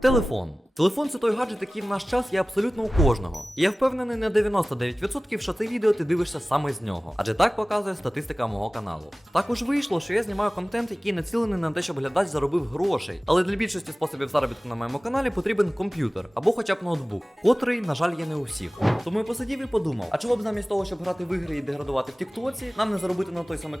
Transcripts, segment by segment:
Телефон. Телефон це той гаджет, який в наш час є абсолютно у кожного. І я впевнений на 99%, що це відео ти дивишся саме з нього. Адже так показує статистика мого каналу. Також вийшло, що я знімаю контент, який націлений на те, щоб глядач заробив грошей. Але для більшості способів заробітку на моєму каналі потрібен комп'ютер або хоча б ноутбук, котрий, на жаль, є не у всіх. Тому я посидів і подумав, а чого б замість того, щоб грати в ігри і деградувати в Тіктоці, нам не заробити на той самий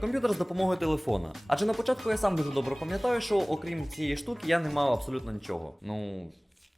комп'ютер з допомогою телефона. Адже на початку я сам дуже добре пам'ятаю, що окрім цієї штуки я не мав абсолютно нічого. Ну.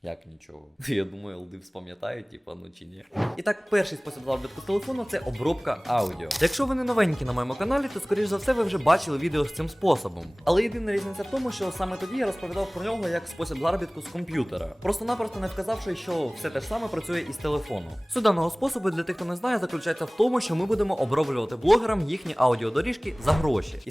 Як нічого? Я думаю, Лдив спам'ятає, типа, ну чи ні. І так, перший спосіб заробітку телефону це обробка аудіо. Якщо ви не новенькі на моєму каналі, то скоріш за все ви вже бачили відео з цим способом. Але єдина різниця в тому, що саме тоді я розповідав про нього як спосіб заробітку з комп'ютера. Просто-напросто не вказавши, що все те ж саме працює і з телефону. Суть даного способу для тих, хто не знає, заключається в тому, що ми будемо оброблювати блогерам їхні аудіодоріжки за гроші. І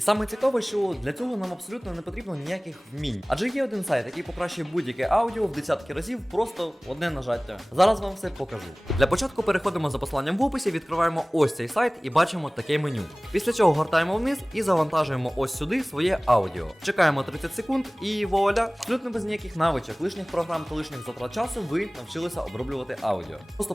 саме цікаве, що для цього нам абсолютно не потрібно ніяких вмінь. Адже є один сайт, який покращує будь-яке аудіо в десятки разів, просто одне нажаття. Зараз вам все покажу. Для початку переходимо за посиланням в описі, відкриваємо ось цей сайт і бачимо таке меню. Після чого гортаємо вниз і завантажуємо ось сюди своє аудіо. Чекаємо 30 секунд і вуаля, абсолютно без ніяких навичок, лишніх програм та лишніх затрат часу ви навчилися оброблювати аудіо. Просто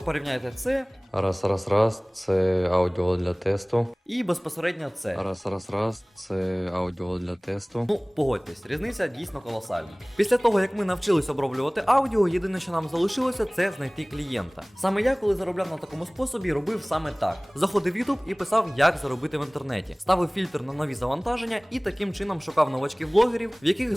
порівняйте це Раз, раз, раз, це аудіо для тесту. і безпосередньо це. Раз, раз, раз, це аудіо для тесту. Ну, погодьтесь, різниця дійсно колосальна. Після того, як ми навчились оброблювати аудіо, єдине, що нам залишилося, це знайти клієнта. Саме я, коли заробляв на такому способі, робив саме так: заходив в YouTube і писав, як заробити в інтернеті, ставив фільтр на нові завантаження і таким чином шукав новачків блогерів, в яких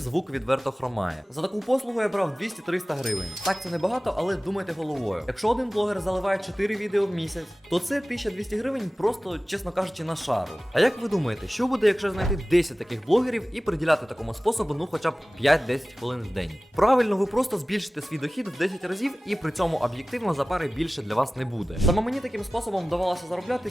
звук відверто хромає. За таку послугу я брав 200-300 гривень. Так це небагато, але думайте головою. Якщо один блогер заливає 4 відео в місяць, то це 1200 гривень просто, чесно кажучи, на шару. А як ви думаєте, що буде, якщо знайти 10 таких блогерів і приділяти такому способу ну хоча б 5-10 хвилин в день? Правильно, ви просто збільшите свій дохід в 10 разів, і при цьому об'єктивно запари більше для вас не буде. Саме мені таким способом вдавалося заробляти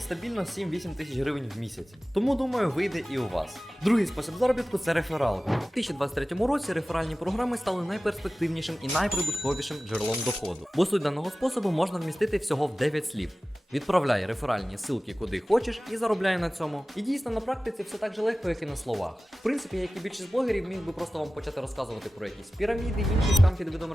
стабільно 7-8 тисяч гривень в місяць. Тому думаю, вийде і у вас. Другий спосіб заробітку це рефералка. У 2023 році реферальні програми стали найперспективнішим і найприбутковішим джерелом доходу. Бо суть даного способу можна вмістити всього в 9 слів. Відправляй реферальні ссылки куди хочеш і заробляй на цьому. І дійсно на практиці все так же легко, як і на словах. В принципі, як і більшість блогерів, міг би просто вам почати розказувати про якісь піраміди, інші скам під видом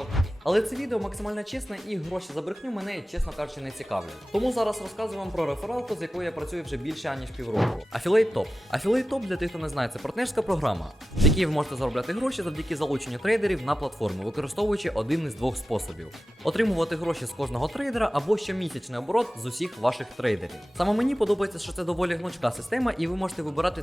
рефералок. Але це відео максимально чесне і гроші за брехню мене, чесно кажучи, не цікавлять. Тому зараз розказую вам про рефералку, з якою я працюю вже більше аніж півроку. Affiliate Top. Affiliate Top, для тих, хто не знає, це партнерська програма, в якій ви можете заробляти гроші завдяки залученню трейдерів на платформу, використовуючи один із двох способів: отримувати гроші з кожного трейдера або щомісячний оборот з усіх ваших трейдерів. Саме мені подобається, що це доволі гнучка система, і ви можете вибирати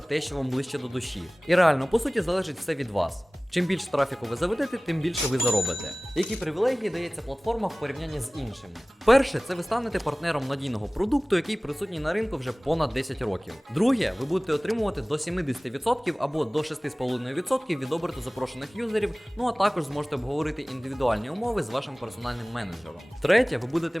те, що вам ближче до душі. І реально, по суті, залежить все від вас. Чим більше трафіку ви заведете, тим більше ви заробите. Які привілегії дається платформа в порівнянні з іншими? Перше, це ви станете партнером надійного продукту, який присутній на ринку вже понад 10 років. Друге, ви будете отримувати до 70% або до 6,5% від оберту запрошених юзерів, ну а також зможете обговорити індивідуальні умови з вашим персональним менеджером. Третє, ви будете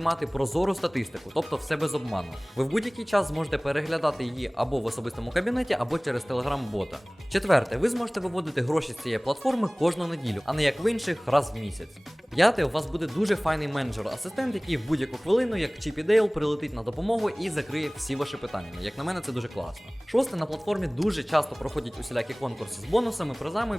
мати прозору статистику, тобто все без обману. Ви в будь-який час зможете переглядати її або в особистому кабінеті, або через телеграм-бота. Четверте, ви зможете виводити гроші з цієї платформи кожну неділю, а не як в інших раз в місяць. П'яте, у вас буде дуже файний менеджер-асистент, який в будь-яку хвилину, як Чіп і Дейл, прилетить на допомогу і закриє всі ваші питання. Як на мене, це дуже класно. Шосте, на платформі дуже часто проходять усілякі конкурси з бонусами, призами,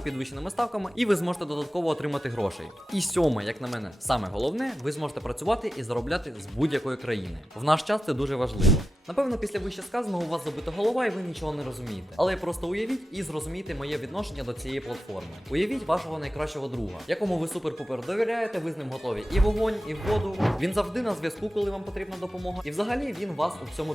підвищеними ставками, і ви зможете додатково отримати грошей. І сьоме, як на мене, саме головне, ви зможете працювати і заробляти з будь-якої країни. В наш час це дуже важливо. Напевно, після вище сказаного у вас забита голова і ви нічого не розумієте. Але просто уявіть і зрозумійте моє відношення до цієї платформи. Уявіть вашого найкращого друга, якому ви супер-пупер довіряєте, ви з ним готові і вогонь, і в воду. Він завжди на зв'язку, коли вам потрібна допомога. І взагалі він вас у цьому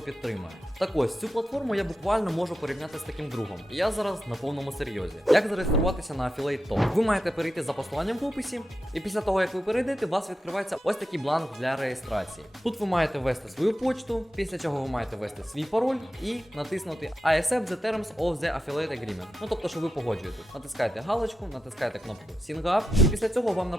підтримує. Так ось цю платформу я буквально можу порівняти з таким другом. Я зараз на повному серйозі. Як зареєструватися на Affiliate Top? Ви маєте перейти за посиланням в описі, і після того, як ви перейдете, у вас відкривається ось такий бланк для реєстрації. Тут ви маєте ввести свою почту, після чого ви маєте ввести свій пароль і натиснути I accept the terms of the affiliate agreement. Ну тобто, що ви погоджуєтесь. Натискаєте галочку, натискаєте кнопку Sync і після цього вам на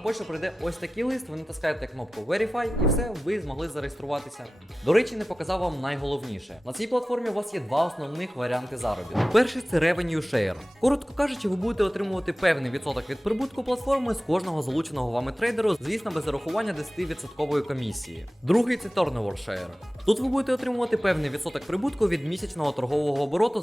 почту прийде ось такий лист. Ви натискаєте кнопку Verify, і все, ви змогли зареєструватися. До речі, не показав вам найголовніше. На цій платформі у вас є два основних варіанти заробітку. Перший це Revenue Share. Коротко кажучи, ви будете отримувати певний відсоток від прибутку платформи з кожного залученого вами трейдеру, звісно, без зарахування 10% комісії. Другий це Turnover Share. Тут ви будете отримувати певний певний відсоток прибутку від місячного торгового обороту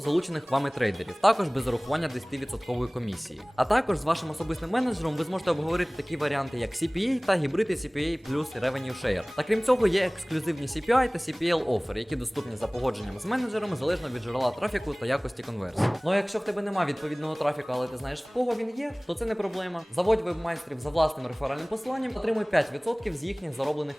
залучених вами трейдерів, також без зарахування 10% комісії. А також з вашим особистим менеджером ви зможете обговорити такі варіанти, як CPA та гібриди CPA плюс Revenue Share. Та крім цього, є ексклюзивні CPI та CPL офери, які доступні за погодженням з менеджерами залежно від джерела трафіку та якості конверсії. Ну а якщо в тебе немає відповідного трафіку, але ти знаєш в кого він є, то це не проблема. Заводь вебмайстрів за власним реферальним посиланням, отримуй 5% з їхніх зароблених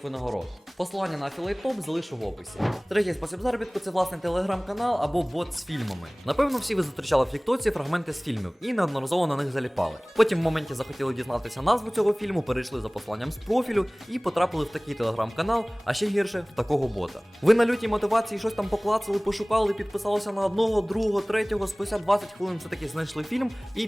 винагород. Посилання на Affiliate Top залишу в описі. Третій спосіб заробітку це власний телеграм-канал або бот з фільмами. Напевно, всі ви зустрічали в Тіктоці фрагменти з фільмів і неодноразово на них заліпали. Потім в моменті захотіли дізнатися назву цього фільму, перейшли за посиланням з профілю і потрапили в такий телеграм-канал, а ще гірше в такого бота. Ви на лютій мотивації щось там поклацали, пошукали, підписалися на одного, другого, третього, спустя 20 хвилин все-таки знайшли фільм і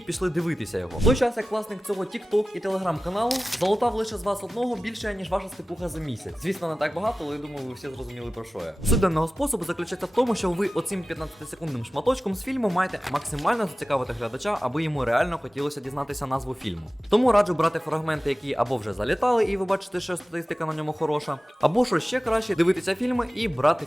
пішли дивитися його. В той час як власник цього TikTok і телеграм-каналу залутав лише з вас одного більше, ніж ваша степуха за місяць. Звісно, не так багато, але я думаю, ви всі зрозуміли про що я. Суть даного способу заключається в тому, що ви оцим 15-секундним шматочком з фільму маєте максимально зацікавити глядача, аби йому реально хотілося дізнатися назву фільму. Тому раджу брати фрагменти, які або вже залітали, і ви бачите, що статистика на ньому хороша, або що ще краще, дивитися фільми і брати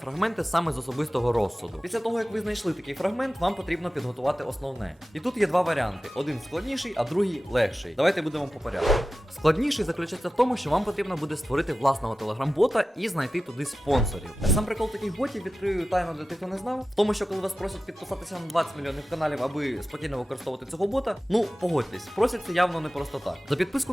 фрагменти саме з особистого розсуду. Після того, як ви знайшли такий фрагмент, вам потрібно підготувати основне. І тут є два варіанти: один складніший, а другий легший. Давайте будемо по порядку. Складніший заключається в тому, що вам потрібно буде створити власного телеграм-бота і знайти туди спонсорів. Сам прикол таких ботів відкрию тайну для тих, хто не знав. В тому, що коли вас просять підписатися на 20 мільйонів каналів, аби спокійно використовувати цього бота, ну погодьтесь, просять це явно не просто так. За підписку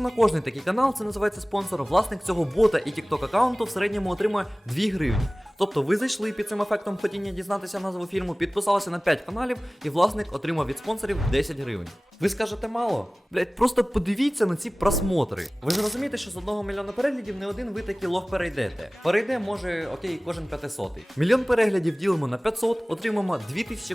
на кожний такий канал, це називається спонсор. Власник цього бота і TikTok аккаунту в середньому отримує 2 гривні. Тобто ви зайшли під цим ефектом хотіння дізнатися назву фільму, підписалися на 5 каналів, і власник отримав від спонсорів 10 гривень. Ви скажете мало? Блять, просто подивіться на ці просмотри. Ви ж розумієте, що з одного мільйона переглядів не один ви такий лох перейдете. Перейде може окей, кожен 500. Мільйон переглядів ділимо на 500, отримаємо 2000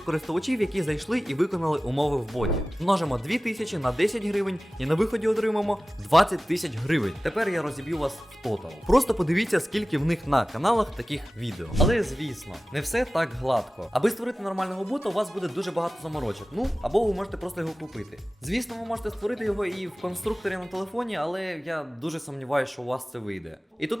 користувачів, які зайшли і виконали умови в боті. Множимо 2000 на 10 гривень і на виході отримаємо 20 тисяч гривень. Тепер я розіб'ю вас в тотал. Просто подивіться, скільки в них на каналах таких відео. Але звісно, не все так гладко. Аби створити нормального бота, у вас буде дуже багато заморочок. Ну або ви можете просто його купити. Звісно, ви можете створити його і в конструкторі на телефоні, але я дуже сумніваюся, що у вас це вийде. І тут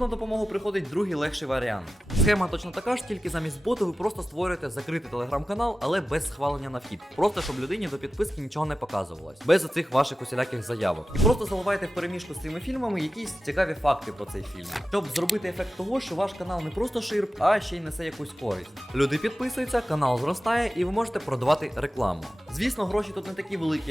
на допомогу приходить другий легший варіант. Схема точно така ж, тільки замість боту ви просто створюєте закритий телеграм-канал, але без схвалення на вхід. Просто щоб людині до підписки нічого не показувалось. Без оцих ваших усіляких заявок. І просто заливайте в переміжку з цими фільмами якісь цікаві факти про цей фільм. Щоб зробити ефект того, що ваш канал не просто ширп, а ще й несе якусь користь. Люди підписуються, канал зростає, і ви можете продавати рекламу. Звісно, гроші тут не такі великі,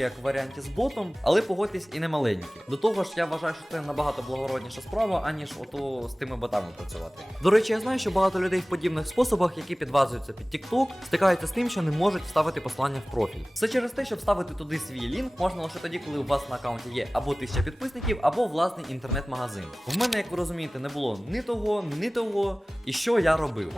як в варіанті з ботом, але погодьтесь і не маленькі. До того ж, я вважаю, що це набагато благородніша справа, аніж ото з тими ботами працювати. До речі, я знаю, що багато людей в подібних способах, які підвазуються під TikTok, стикаються з тим, що не можуть вставити послання в профіль. Все через те, щоб вставити туди свій лінк, можна лише тоді, коли у вас на аккаунті є або 1000 підписників, або власний інтернет-магазин. В мене, як ви розумієте, не було ні того, ні того. І що я робив?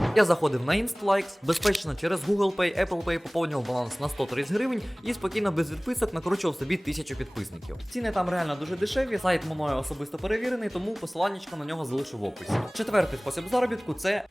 Я заходив на InstLikes, безпечно через Google Pay, Apple Pay поповнював баланс на 130 гривень і спокійно без відписок накручував собі тисячу підписників. Ціни там реально дуже дешеві, сайт мною особисто перевірений, тому посиланнячко на нього залишу в описі. Четвертий спосіб заробітку це.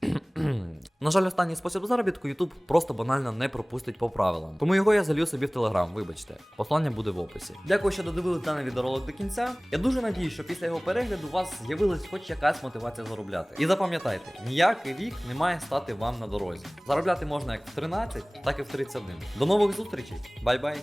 На жаль, останній спосіб заробітку YouTube просто банально не пропустить по правилам. Тому його я залью собі в Telegram, вибачте. Послання буде в описі. Дякую, що додивились даний відеоролик до кінця. Я дуже надію, що після його перегляду у вас з'явилась хоч якась мотивація заробляти. І запам'ятайте, ніякий вік не має стати вам на дорозі. Заробляти можна як в 13, так і в 31. До нових зустрічей. Бай-бай!